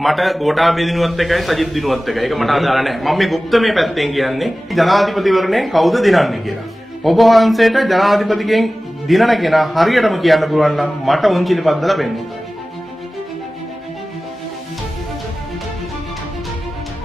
මට ගෝඨාභය දිනුවත් එකයි සජිත් දිනුවත් එකයි. ඒක මට අදාළ නැහැ. මම මේ গুপ্ত මේ පැත්තෙන් කියන්නේ ජනාධිපතිවරණයෙන් කවුද දිනන්නේ කියලා. ඔබ වහන්සේට ජනාධිපතිගෙන් දිනන කෙනා හරියටම කියන්න පුළුවන් නම් මට උන්චිලි පද්දලා පෙන්වන්න.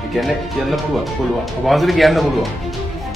ඒ කියන්නේ කියන්න පුළුවන්. පුළුවන්. ඔබ වහන්සේට කියන්න පුළුවන්.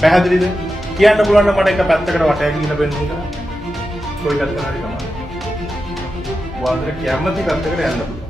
පැහැදිලිද? කියන්න පුළුවන් නම් මට එක පැත්තකට වටයක් ගිහින් පෙන්වන්න. කොයි පැත්තකට හරි කමක්. ඔබ වහන්සේට කැමති පැත්තකට යන්න පුළුවන්.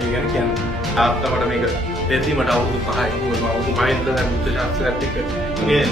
ඒ කියන්නේ කියන්නේ තාත්තමට මේක දෙද්දි මට අවුරුදු 5යි මම අවුරුදු 5 ඉඳලා දැන් බුද්ධ ශාස්ත්‍රයත් එක්ක ඉගෙනගෙන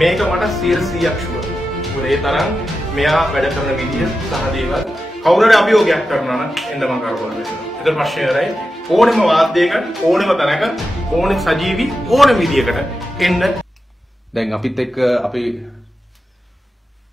මේක මට 100%ක් ෂුවර්. මොකද ඒ තරම් මෙයා වැඩ කරන විදිය සහ දේවල් කවුරු හරි අභියෝගයක් කරනවා නම් එන්න මම කරවන්න වෙනවා. ඒක ප්‍රශ්නය කරයි ඕනෙම වාද්‍යයකට ඕනෙම තැනක ඕනෙම සජීවි ඕනෙම විදියකට එන්න දැන් අපිත් එක්ක අපි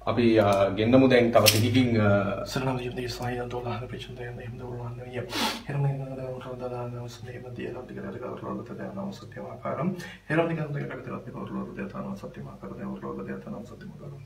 අපි ආ, ගෙන්නමු දැන් තව ටිකකින් ආ, සරණ විද්‍යාවේ සායන දොලාන පිටුදෙන් එහෙම දොලාන නිය හෙරම නිකන් උරදාන නවස්නේ මැදිය ලබ්ධිකරට කවරලොත් දයන සත්‍යම ආකාරම් හෙරම නිකන් දෙකට දෙවත් කවරලොත් දයන සත්‍යම ආකාර දෙවරලොත් දයන සත්‍යම ආකාරම්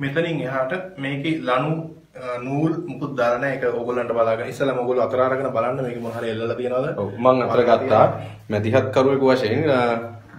මෙතනින් එහාට මේකේ ලනු අ, නූල් මුකුත් දාලා නැහැ ඒක ඕගොල්ලන්ට බලාගන්න ඉස්සෙල්ලාම ඕගොල්ලෝ අතර අරගෙන බලන්න මේක මොන හරි එල්ලලා තියනවද ඔව්, මං අතර ගත්තා මැදිහත් කරුවෙකු වශයෙන්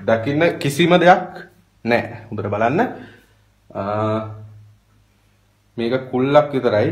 දකින්න කිසිම දෙයක් නැහැ. හොඳට බලන්න. මේක කුල්ලක් විතරයි.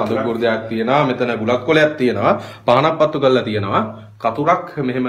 අඳු කුර්දයක් තියෙනවා. මෙතන ගුලක් කොලයක් තියෙනවා. පහනක් පත්තු කරලා තියෙනවා. කතුරක් මෙහෙම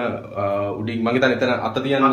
උඩින් මං හිතන්නේ එතන අත තියන්න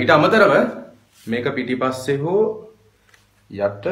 ඊට අමතරව මේක පිටිපස්සේ හෝ යට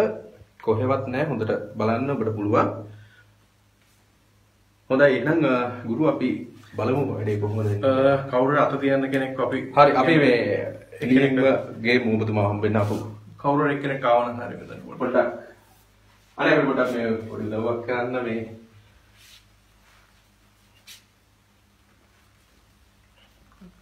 කොහෙවත් නැහැ. හොඳට බලන්න ඔබට පුළුවන්. හොඳයි එහෙනම් ගුරු අපි බලමු වැඩේ කොහොමද කවුරු අත තියන්න කෙනෙක් අපි හරි අපි මේ එක්කෙනෙක්ගේ මුඹතුමා හම්බෙන්න අපු කවුරු හරි කෙනෙක් ආව නම් හරි මෙතන පොඩ්ඩක්. අනේ අපි පොඩ්ඩක් මේ පොඩි උදව්වක් කරන්න මේ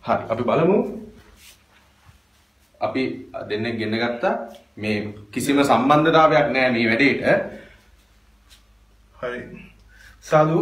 හරි අපි බලමු අපි දෙන්නෙක් ගෙන්න ගත්තා මේ කිසිම සම්බන්ධතාවයක් නැහැ මේ වැඩේට හරි. සාදු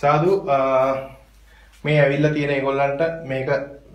සාදු මේ ඇවිල්ලා තියෙන ඒගොල්ලන්ට මේක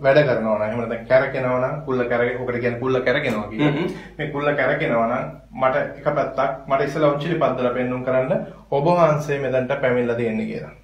වැඩ කරනවා නම් එහෙම නැත්නම් කැරකෙනවා නම් කුල්ල කැරක ඔකට කියන්නේ කුල්ල කැරකෙනවා. කියන්නේ. මේ කුල්ල කැරකෙනවා නම් මට එක පැත්තක් මට ඉස්සලා උන්චිලි පද්දලා පෙන්නුම් කරන්න ඔබ වහන්සේ මෙතනට පැමිණලා තියෙන්නේ කියලා.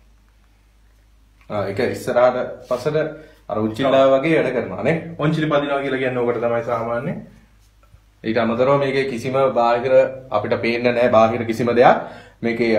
ආ ඒක ඉස්සරහට පස්සට අර උච්චිල්ලා වගේ වැඩ කරනවා නේ. උන්චිලි පදිනවා කියලා කියන්නේ ඕකට තමයි සාමාන්‍ය. ඊට අමතරව මේකේ කිසිම බාහිර අපිට පේන්න නැහැ බාහිර කිසිම දෙයක්. මේකේ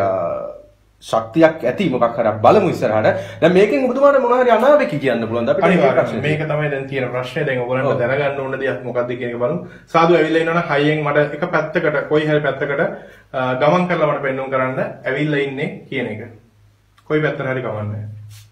ශක්තියක් ඇති මොකක් හරි බලමු ඉස්සරහට. දැන් මේකෙන් ඔබතුමාට මොනවා හරි අනාවේකී කියන්න පුළුවන්ද? අපිට මේ ප්‍රශ්නේ? මේක තමයි දැන් තියෙන ප්‍රශ්නේ. දැන් ඔයගොල්ලන්ට. දැනගන්න ඕන දෙයක් මොකක්ද කියන එක බලමු. සාදු ඇවිල්ලා ඉන්නවනම් හයියෙන් මට එක පැත්තකට කොයි හරි පැත්තකට ගමන් කරලා මට පෙන්වන්න කරන්න ඇවිල්ලා ඉන්නේ කියන එක. කොයි පැත්තට හරි කවන්නේ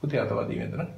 පුතේ අතවදී මෙතන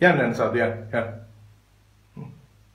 යන්න යන්න සාදු යන්න යන්න.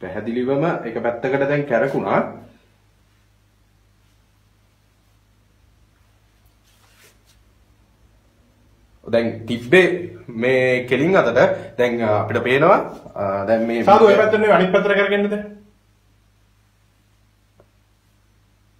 පැහැදිලිවම එක පැත්තකට දැන් කැරකුණා. දැන් තිබ්බේ මේ කෙලින් අතට දැන් අපිට පේනවා දැන් මේ සාදු ඔය පැත්තට නෙවෙයි අනිත් පැත්තට කරගෙනද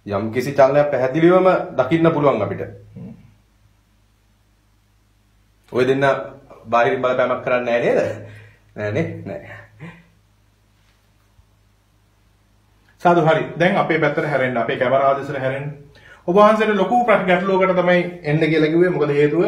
යම් කිසි චලනයක් පැහැදිලිවම දකින්න පුළුවන් අපිට. ඔය දෙන්න බාහිරින් බලපෑමක් කරන්නේ නැහැ නේද? නෑනේ නෑ. සාදු හරි. දැන් අපේ පැත්තට හැරෙන්න අපේ කැමරාව දෙසට හැරෙන්න. ඔබ වහන්සේට ලොකු ප්‍රශ්න ගැටලුවකට තමයි එන්න කියලා කිව්වේ. මොකද හේතුව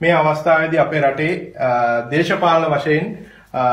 මේ අවස්ථාවේදී අපේ රටේ අ, දේශපාලන වශයෙන් අ,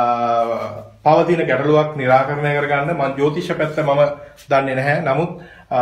පවතින ගැටලුවක් निराකරණය කරගන්න මම ජ්‍යොතිෂ පැත්ත මම දන්නේ නැහැ. නමුත් අ,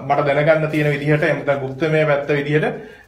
මට දැනගන්න තියෙන විදිහට එහෙම නැත්නම් ගුප්තමය පැත්ත විදිහට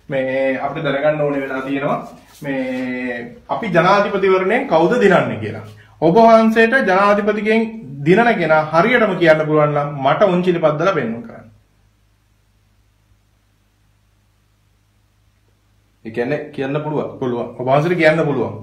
මේ අපිට දැනගන්න ඕනේ වෙලා තියෙනවා. මේ අපි ජනාධිපතිවරණයෙන් කවුද දිනන්නේ කියලා. ඔබ වහන්සේට ජනාධිපතිගෙන් දිනන කෙනා හරියටම කියන්න පුළුවන් නම් මට උන්චිලි පද්දලා පෙන්වන්න කරන්න. ඒ කියන්නේ කියන්න පුළුවන්. පුළුවන්. ඔබ වහන්සේට කියන්න පුළුවන්.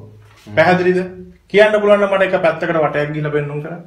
පැහැදිලිද? කියන්න පුළුවන් නම් මට එක පැත්තකට වටයක් ගිහලා පෙන්වන්න කරන්න.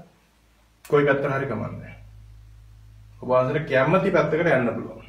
කොයි පැත්තට හරි කමන්නේ. ඔබ වහන්සේට කැමති පැත්තකට යන්න පුළුවන්.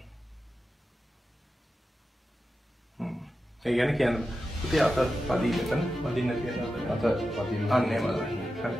ඒ කියන්නේ කියන්න පුතේ අත පදී මෙතන වදින්න තියෙන අත වදින්න. අන්න බලන්න.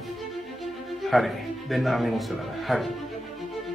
හරි. දෙන්න ආමේ මුස්සලා. හරි.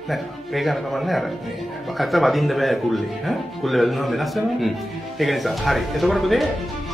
නෑ ඒක නෑ කමන්නේ අර මේ අත වදින්න බෑ කුල්ලේ. ඈ කුල්ලේ වැදුනම වෙනස් වෙනවා. ඒක නිසා හරි. එතකොට පුතේ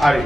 හරි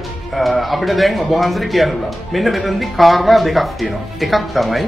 අපිට දැන් ඔබ වහන්සේට කියන්න පුළුවන්. මෙන්න මෙතනදී කාරණා දෙකක් තියෙනවා. එකක් තමයි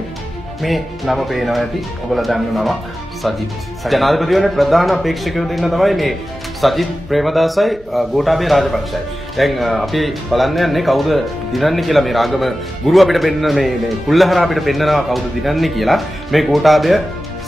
මේ නම පේනවා ඇති ඔබලා දන්න නමක්. සජිත්. ජනාධිපතිවරණ ප්‍රධාන අපේක්ෂකයෝ දෙන්න තමයි මේ සජිත් ප්‍රේමදාසයි ගෝඨාභය රාජපක්ෂයි. දැන් අපි බලන්න යන්නේ කවුද දිනන්නේ කියලා මේ රාගම ගුරු අපිට පෙන්න මේ මේ කුල්ලහර අපිට පෙන්නනවා කවුද දිනන්නේ කියලා. මේ ගෝඨාභය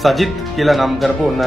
සජිත් කියලා නම් කරපු ඔන්න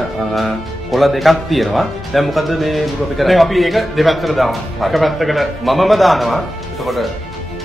කොළ දෙකක් තියෙනවා. දැන් මොකද්ද මේ ගුරු අපි කරන්නේ? අපි ඒක දෙපැත්තට දාමු. එක පැත්තකට මමම දානවා. එතකොට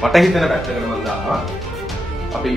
මට හිතෙන පැත්තකට මම දානවා. අපි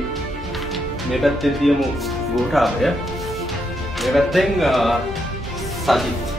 මේ පැත්තෙන් තියමු ගෝඨාභය. මේ පැත්තෙන් සජිත්.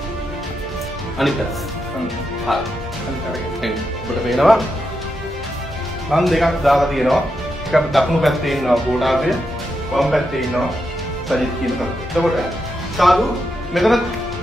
හරි. දැන් ඔබට පේනවා මන් දෙකක් දාලා තියෙනවා. එකක් දකුණු පැත්තේ ඉන්නවා ගෝඨාභය, වම් පැත්තේ ඉන්නවා සජිත් කියන. එතකොට සාදු මෙතන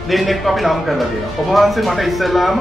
දෙන්නෙක් අපි නම් කරලා තියෙනවා. ඔබ වහන්සේ මට ඉස්සෙල්ලාම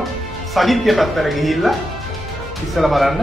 සජිත්ගේ පැත්තට ගිහිල්ලා ඉස්සෙල්ලා බලන්න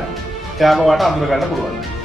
එයාව වට අඳුර ගන්න පුළුවන්.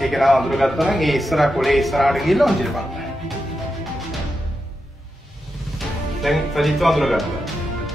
ඒක නම් අඳුරගත්තා නම් ඒ ඉස්සරහ කොලේ ඉස්සරහට ගිහිල්ලා ඔන්චිරපන්. දැන් සජිත්ව අඳුරගත්තා.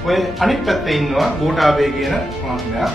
ඔය අනිත් පැත්තේ ඉන්නවා ගෝඨාභය කියන මහත්මයා.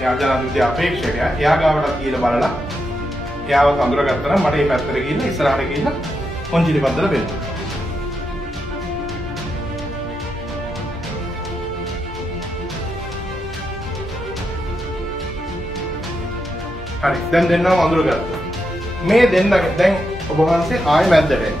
එයා ජනාධිපති අපේක්ෂකයා. එයා ගාවට කියලා බලලා එයාව අඳුරගත්තා නම් මට මේ පැත්තට ගිහිල්ලා ඉස්සරහට ගිහිල්ලා ඔන්චිරපන්දලා වෙන්න. හරි දැන් දෙන්නම අඳුරගත්තා. මේ දෙන්නගේ දැන් ඔබ වහන්සේ ආයෙ මැද්දට එන්න.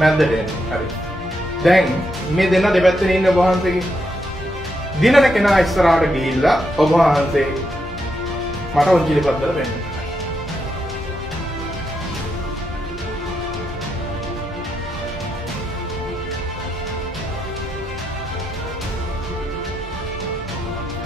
මැද්දට එන්න. හරි. දැන් මේ දෙන්න දෙපැත්තේ ඉන්න ඔබ වහන්සේගේ දිනන කෙනා ඉස්සරහට ගිහිල්ලා ඔබ වහන්සේ මට ඔන්චිලි පද්දල වෙන්න.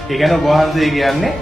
ඒ කියන්නේ ඔබ වහන්සේ කියන්නේ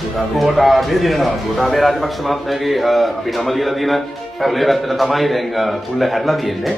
කෝටාවේ දිනනවා. ගෝඨාභය රාජපක්ෂ මහත්මයාගේ අපි නම ලියලා තියෙන කොළේ පැත්තට තමයි දැන් කුල්ල හැරලා තියෙන්නේ.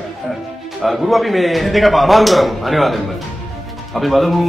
ගුරු අපි මේ දෙක මාරු කරමු අනිවාර්යෙන්ම. අපි බලමු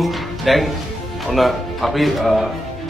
දැන් ඔන්න අපි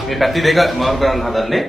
මේ පැති දෙක මාරු කරන්න හදන්නේ.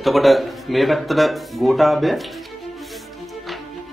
එතකොට මේ පැත්තට ගෝඨාභය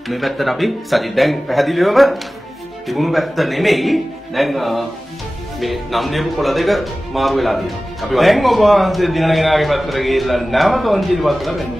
මේ පැත්තට අපි සජිත් දැන් පැහැදිලිවම තිබුණු පැත්ත නෙමෙයි දැන් මේ නම් ලියපු කොළ දෙක මාරු වෙලා තියෙනවා. අපි. දැන් ඔබ වහන්සේ දිනන කෙනාගේ පැත්තට ගිහිල්ලා නැවත ඔන්චිලි පද්දල වෙන්න.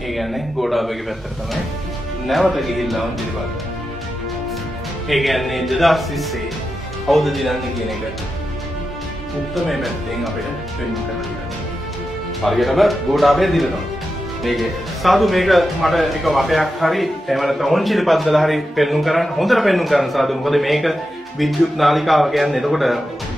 ඒ කියන්නේ ගෝඩාබගේ පැත්තට තමයි නැවත ගිහිල්ලා ඔන්චිලි පද්දල. ඒ කියන්නේ 2020 කවුද දිනන්නේ කියන එක උත්තමයේ පැත්තෙන් අපිට පෙන්වන්න හරියටම ගෝඨාභය දිනනවා. මේක සාදු මේක මට එක වටයක් හරි එමනත ඔංචිලි පද්දල හරි පෙන්නුම් කරන්න හොඳට පෙන්නුම් කරන්න සාදු මොකද මේක විද්‍යුත් නාලිකාව කියන්නේ එතකොට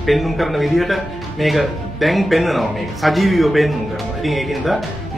පෙන්නුම් කරන විදිහට මේක දැන් පෙන්නවා මේක සජීවීව පෙන්නුම් කරනවා. ඉතින් ඒකින්ද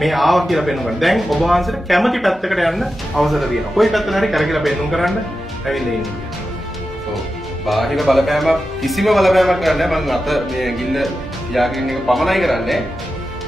මේ ආව කියලා පෙන්නුම් කරනවා. දැන් ඔබ වහන්සේට කැමති පැත්තකට යන්න අවසර දෙනවා. කොයි පැත්තට හරි කරකිලා පෙන්නුම් කරන්න ඇවිල්ලා ඉන්නේ. ඔව්. බාහිර බලපෑමක් කිසිම බලපෑමක් කරන්නේ නැහැ. මම අත මේ ඇඟිල්ල තියාගෙන එක පමණයි කරන්නේ.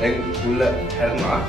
දැන් කුල්ල හැරුණා.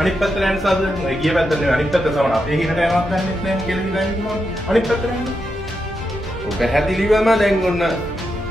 අනිත් පැත්තට යන්න සාදු ගිය පැත්තට නෙවෙයි අනිත් පැත්ත සමන අපේ හිනට යනවත් නැන්නේ නැහැ කියලා හිතන්නේ අනිත් පැත්තට යන්න. ඔව් පැහැදිලිවම දැන් ඔන්න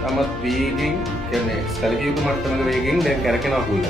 තමත් වේගෙන් කියන්නේ සැලකියපු මට්ටමක වේගෙන් දැන් කැරකෙනවා කුල්ල.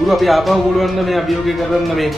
උරු අපි ආපහු බලවන්න මේ අභියෝගය කරන්න මේ.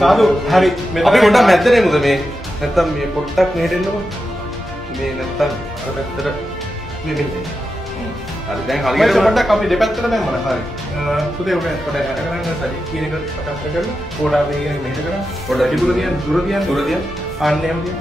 සාදු. හරි. අපි පොඩ්ඩක් මැද්දට එමුද මේ? නැත්තම් මේ පොඩ්ඩක් මෙහෙට එන්නකො. මේ නැත්තම් අර පැත්තට මේ මෙහෙට පොඩ්ඩක් අපි දෙපැත්තට දැම්මම හරි. පුතේ ඔබ පොඩ්ඩක් හැට කරන්න සරි කියන එක පටන් කරලා පොඩා වේගෙන මෙහෙට කරා. පොඩ්ඩක් ඉදුර තියන් දුර තියන් දුර තියන්. අන්න එහෙම තියන්.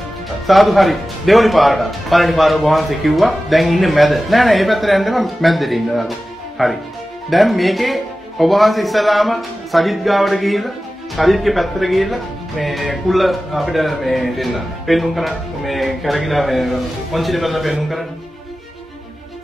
සාදු හරි. දෙවනි පාරට. පළවෙනි පාර වහන්සේ කිව්වා දැන් ඉන්නේ මැද. නෑ නෑ මේ පැත්තට යන්න එපා මැද්දට ඉන්න සාදු. හරි. දැන් මේකේ ඔබ වහන්සේ ඉස්සලාම සජිත් ගාවට ගිහිල්ලා සජිත්ගේ පැත්තට ගිහිල්ලා මේ කුල්ල අපිට මේ දෙන්න. පෙන්නුම් කරන්න මේ කරගිලා පොන්චිලි කරලා පෙන්නුම් කරන්න.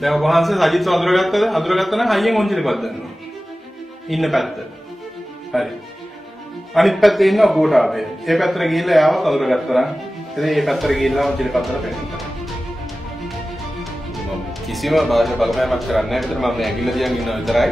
දැන් ඔබ වහන්සේ සජිත් අඳුරගත්තද? අඳුරගත්තා නම් හයියෙන් ඔන්චිලි පත් දන්නවා. ඉන්න පැත්ත. හරි. අනිත් පැත්තේ ඉන්නවා ගෝඨාභය. ඒ පැත්තට ගිහිල්ලා යාවත් අඳුරගත්තා නම් ඉතින් ඒ පැත්තට ගිහිල්ලා ඔන්චිලි පත් දාලා පෙන්නුම් කරනවා. මම කිසිම බාහිර බලපෑමක් කරන්නේ නැහැ. විතර මම මේ ඇඟිල්ල තියන් ඉන්නවා විතරයි.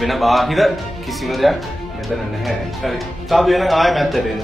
වෙන බාහිර කිසිම දෙයක් මෙතන නැහැ. හරි. සාදු එන ආයෙ මැද්දට එන්න.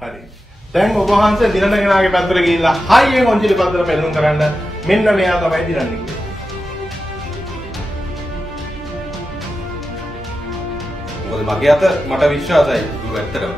හරි. දැන් ඔබ වහන්සේ දිනන කෙනාගේ පැත්තට ගිහිල්ලා හයියෙන් ඔන්චිලි පතර පෙන්නුම් කරන්න මෙන්න මෙයා තමයි දිනන්නේ කියලා. මොකද මගේ අත මට විශ්වාසයි ගුරු ඇත්තටම.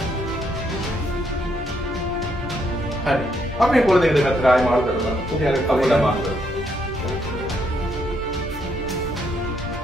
හරි. අපි මේ පොළ දෙක දෙපැත්තට ආයෙ මාරු කරලා බලමු. අර කවුද මාරු කරන්නේ?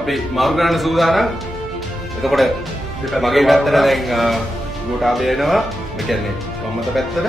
අපි මාරු කරන්න සූදානම්. එතකොට මගේ පැත්තට දැන් ගෝටාබය එනවා. ඒ කියන්නේ මම්මත පැත්තට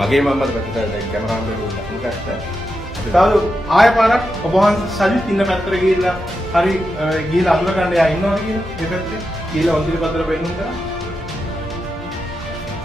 මගේ මම්මත පැත්තට දැන් කැමරාවෙන් දකුණු පැත්ත. සාදු ආය පාරක් ඔබ වහන්සේ සජිත් ඉන්න පැත්තට ගිහිල්ලා හරි අ, ගිහිල්ලා අඳුර ගන්න යා ඉන්නවද කියලා මේ පැත්තේ ගිහිල්ලා ඔන්චිලි පතර පෙන්නුම් කරා.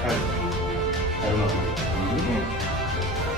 හරි. කරුණා.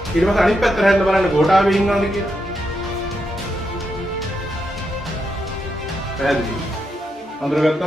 ඊට පස්සේ අනිත් පැත්තට හැරිලා බලන්න ගෝඨාභය ඉන්නවද කියලා. පැහැදිලි. අඳුරගත්තද?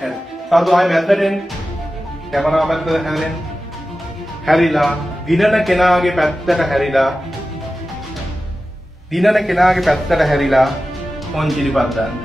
හරි. සාදු ආයෙ මැද්දට එන්න. කැමරාව පැත්තට හැරෙන්න. හැරිලා දිනන කෙනාගේ පැත්තට හැරිලා දිනන කෙනාගේ පැත්තට හැරිලා මොන්චිලිපත් දාන්න.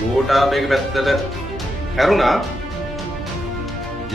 ගෝටාබේගේ පැත්තට හැරුණා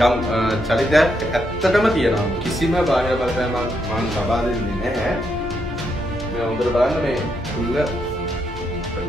යම් චරිතයක් ඇත්තටම තියෙනවා කිසිම බාහිර බලපෑමක් මම ලබා දෙන්නේ නැහැ මේ හොඳට බලන්න මේ කුල්ල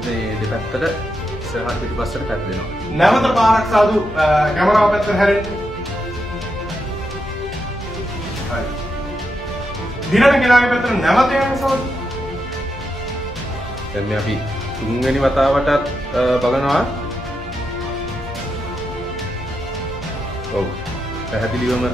මේ දෙපැත්තට ඉස්සරහට පිටිපස්සට පැද්දෙනවා නැවත පාරක් සාදු කැමරාව පැත්තට හැරෙන්න. දිනන කෙනාගේ පැත්තට නැවත යන්න සාදු. දැන් මේ අපි තුන්වෙනි වතාවටත් බලනවා ඔව් පැහැදිලිවම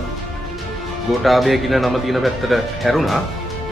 ගෝටාබය කියන නම තියෙන පැත්තට හැරුණා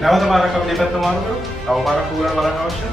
නැවත පාරක් අපි දෙපැත්ත මාරු කරමු. තව පාරක් පුරා බලන්න අවශ්‍යයි.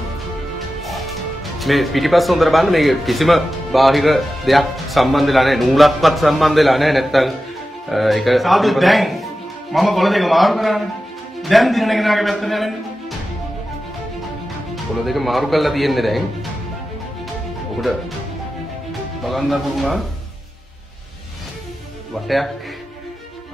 මේ පිටිපස්ස හොඳට බලන්න මේක කිසිම බාහිර දෙයක් සම්බන්ධ වෙලා නැහැ නූලක්වත් සම්බන්ධ වෙලා නැහැ නැත්තම් ඒක සාදු දැන් මම කොළ දෙක මාරු කරානේ. දැන් දිනන කෙනාගේ පැත්තට හැරෙන්න. පොළ දෙක මාරු කරලා තියෙන්නේ දැන් ඔබට බලන්න පුළුවන් වටයක්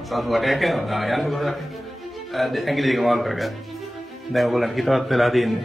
සාදු වටයක් යනවා. යන්න කොහොමද? ඇඟිලි දෙක මාරු කරගන්න. දැන් ඔයගොල්ලන්ට හිතවත් වෙලා තියෙන්නේ.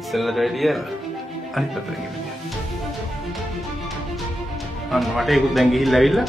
ඉස්සෙල්ලට වැඩිය අනිත් පැත්තට ගිහින්. අන්න වටේකුත් දැන් ගිහිල්ලා ඇවිල්ලා.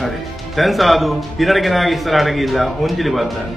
හරි. දැන් සාදු දිනන කෙනාගේ ඉස්සරහට ගිහිල්ලා ඔන්ජිලි පත් දාන්න.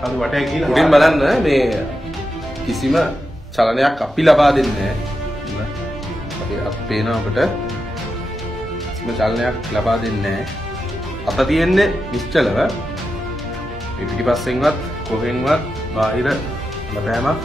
සාදු වටයක් ගිහිල්ලා උඩින් බලන්න මේ කිසිම චලනයක් අපි ලබා දෙන්නේ නැහැ. අපි අප පේනවා අපිට කිසිම චලනයක් ලබා දෙන්නේ නැහැ. අත තියෙන්නේ නිශ්චලව. මේ පිටිපස්සෙන්වත් කොහෙන්වත් බාහිර බලපෑමක්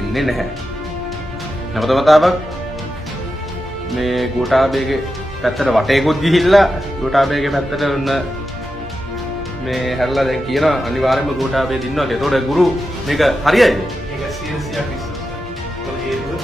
ඉන්නේ නැහැ. නැවත වතාවක් මේ ගෝඨාභයගේ පැත්තට වටේකුත් ගිහිල්ලා ගෝඨාභයගේ පැත්තට ඔන්න මේ හැරලා දැන් කියන අනිවාර්යයෙන්ම ගෝඨාභය දින්නවා. ඒතකොට ගුරු මේක හරියයිද? මේක සියසියක් විශ්වාස කරනවා. හේතුව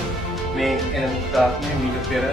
මේ එන මුක්තාත්මය මීට පෙර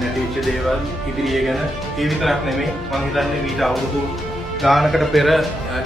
නැතිවෙච්ච දේවල් ඉදිරිය ගැන ඒ විතරක් නෙමෙයි මම හිතන්නේ මීට අවුරුදු ගානකට පෙර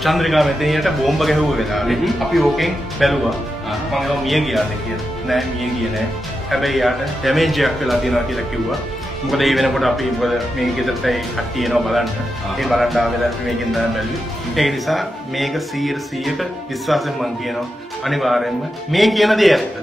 චන්ද්‍රිකා මෙතනියට බෝම්බ ගැහුව වෙලාවේ. අපි ඕකෙන් බැලුවා. මම ඒවා මිය ගියාද කියලා නෑ මිය ගියේ නෑ හැබැයි යාට ඩැමේජ් එකක් වෙලා තියෙනවා කියලා කිව්වා මොකද ඒ වෙනකොට අපි මොකද මේ ගෙදරට ඒ කට්ටිය එනවා බලන්න. ඒ බලන්න ආවෙලා මේකෙන් තමයි බැලුවේ ඒ නිසා මේක 100 100ක විශ්වාසයෙන් මම කියනවා අනිවාර්යයෙන්ම මේ කියන දේ ඇත්ත